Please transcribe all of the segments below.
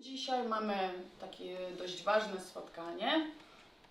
Dzisiaj mamy takie dość ważne spotkanie.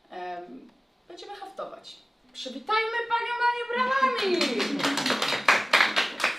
Em, Będziemy haftować. Przywitajmy panią Manię brawami!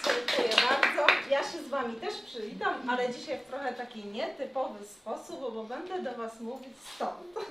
Dziękuję bardzo. Ja się z Wami też przywitam, ale dzisiaj w trochę taki nietypowy sposób, bo będę do Was mówić stąd.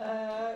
e,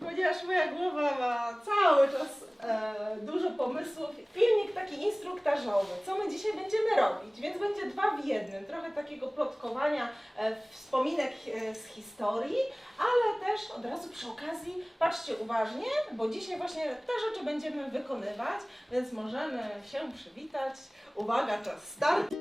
ponieważ moja głowa ma cały czas e, dużo pomysłów. Filmik taki instruktażowy, co my dzisiaj będziemy robić, więc będzie dwa w jednym. Trochę takiego plotkowania, e, wspominek e, z historii, ale też od razu przy okazji patrzcie uważnie, bo dzisiaj właśnie te rzeczy będziemy wykonywać, więc możemy się przywitać. Uwaga, czas start!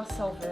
Atłasowy,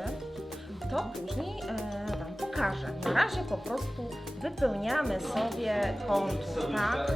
to później e, Wam pokażę. Na razie po prostu wypełniamy sobie kontur, tak?